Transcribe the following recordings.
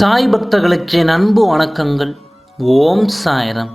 சாய் பக்தர்களுக்கு என் அன்பு வணக்கங்கள். ஓம் சாய்ரம்.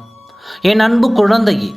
என் அன்பு குழந்தையே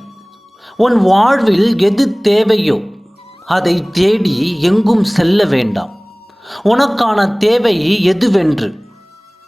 உன் வாழ்வில் எது தேவையோ அதை தேடி எங்கும் செல்ல வேண்டாம். உனக்கான தேவை எதுவென்று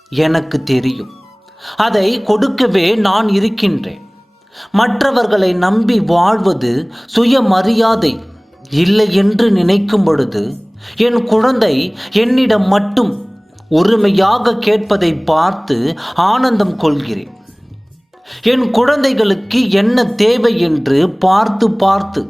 எனக்கு தெரியும். அதை கொடுக்கவே நான் இருக்கின்றேன். மற்றவர்களை நம்பி வாழ்வது சுயமரியாதை இல்லை என்று நினைக்கும் பொழுது என் குழந்தை என்னிடம் மட்டும் ஒருமையாக கேட்பதை பார்த்து ஆனந்தம் கொள்கிறேன். என் குழந்தைகளுக்கு என்ன தேவை என்று பார்த்து பார்த்து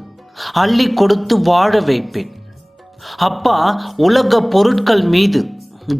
அள்ளி கொடுத்து வாழ வைப்பேன். அப்பா உலக பொருட்கள் மீது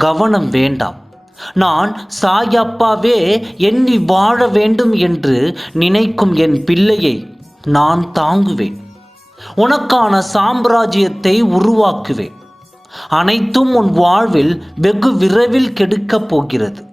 கவனம் வேண்டாம். நான் சாயப்பாவே எண்ணி வாழ வேண்டும் என்று நினைக்கும் என் பிள்ளையை நான் தாங்குவேன். உனக்கான சாம்ராஜ்யத்தை உருவாக்குவேன். அனைத்தும் உன் வாழ்வில் வெகு விரைவில் கெடுக்கப் போகிறது.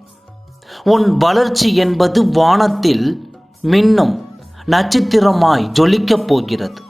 உன் வளர்ச்சி என்பது வானத்தில் மின்னும் நட்சத்திரமாய் ஜொலிக்கப் போகிறது.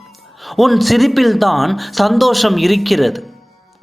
உன் சிரிப்பில்தான் சந்தோஷம் இருக்கிறது.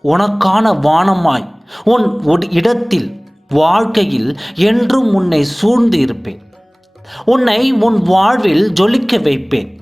உனக்கான வானமாய் உன் இடத்தில் வாழ்க்கையில் என்றும் உன்னை சூழ்ந்து இருப்பேன். உன்னை உன் வாழ்வில் ஜொலிக்க வைப்பேன்.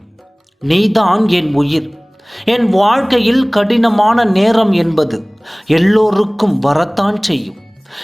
நீதான் என் உயிர். என் வாழ்க்கையில் கடினமான நேரம் என்பது எல்லோருக்கும் வரத்தான் செய்யும்.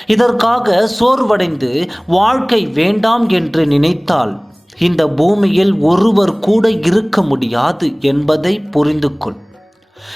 இதற்காக சோர்வடைந்து வாழ்க்கை வேண்டாம் என்று நினைத்தால் இந்த பூமியில் ஒருவர் கூட இருக்க முடியாது என்பதை புரிந்து கொள்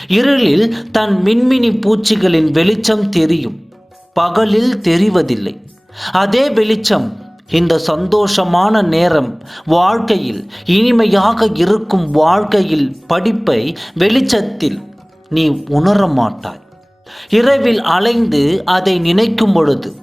இருளில் தன் மின்மினி பூச்சிகளின் வெளிச்சம் தெரியும். பகலில் தெரிவதில்லை. அதே வெளிச்சம் இந்த சந்தோஷமான நேரம் வாழ்க்கையில் இனிமையாக இருக்கும் வாழ்க்கையில் படிப்பை வெளிச்சத்தில் நீ உணர மாட்டாய். இரவில் அலைந்து அதை நினைக்கும் பொழுது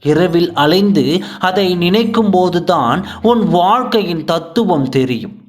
இரவில் அலைந்து அதை நினைக்கும் போதுதான் உன் வாழ்க்கையின் தத்துவம் தெரியும்.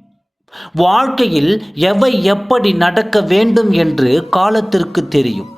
வாழ்க்கையில் எவை எப்படி நடக்க வேண்டும் என்று காலத்திற்கு தெரியும்.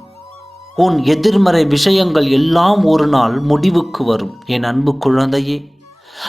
உன் எதிர்மறை விஷயங்கள் எல்லாம் ஒரு நாள் முடிவுக்கு வரும். என் அன்பு குழந்தையே.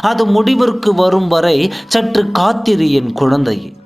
அது முடிவிற்கு வரும் வரை சற்று காத்திரு என் குழந்தையே.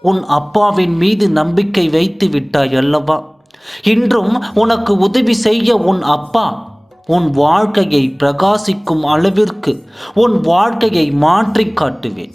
உன் அப்பாவின் மீது நம்பிக்கை வைத்து விட்டாய் அல்லவா? இன்றும் உனக்கு உதவி செய்ய உன் அப்பா உன் வாழ்க்கையை பிரகாசிக்கும் அளவிற்கு உன் வாழ்க்கையை மாற்றி காட்டுவேன்.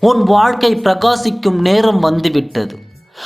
உன் வாழ்க்கை பிரகாசிக்கும் நேரம் வந்துவிட்டது.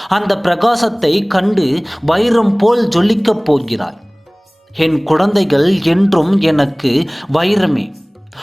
அந்த பிரகாசத்தை கண்டு வைரம் போல் ஜொலிக்கப் போகிறாய். என் குழந்தைகள் என்றும் எனக்கு வைரமே.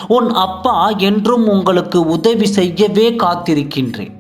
உன் அப்பா என்றும் உங்களுக்கு உதவி செய்யவே காத்திருக்கின்றேன்.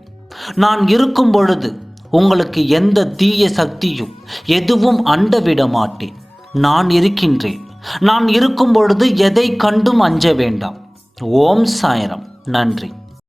நான் இருக்கும் பொழுது உங்களுக்கு எந்த தீய சக்தியும் எதுவும் அண்டவிட மாட்டேன். நான் இருக்கின்றேன். நான் இருக்கும் பொழுது எதை கண்டும் அஞ்ச வேண்டாம். ஓம் சாயரம். நன்றி.